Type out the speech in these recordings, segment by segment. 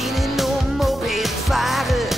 alleine nur Moped fahre.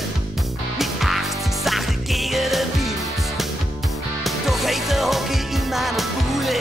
Mit 80 Sache gegen den Wind. Doch heute hocke in meiner Bude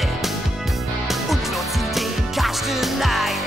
und glotz in den Kasten ein.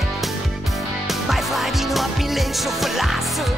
Meine Freundin hat mich schon verlassen,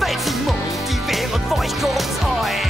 weil sie meint, die wo ich kurz euch.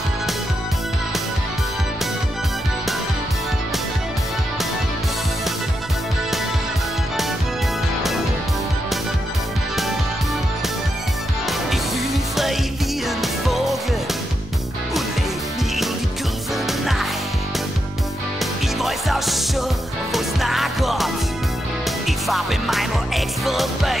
Ich fahr bei meiner Ex vorbei.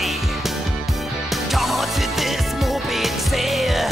Kaum hat sie das Moped gesehen,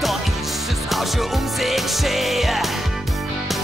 da ist es auch schon um sich geschehen.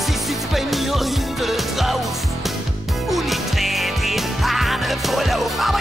Sie sitzt bei mir hinter drauf und ich dreh den Hahn voll auf. Aber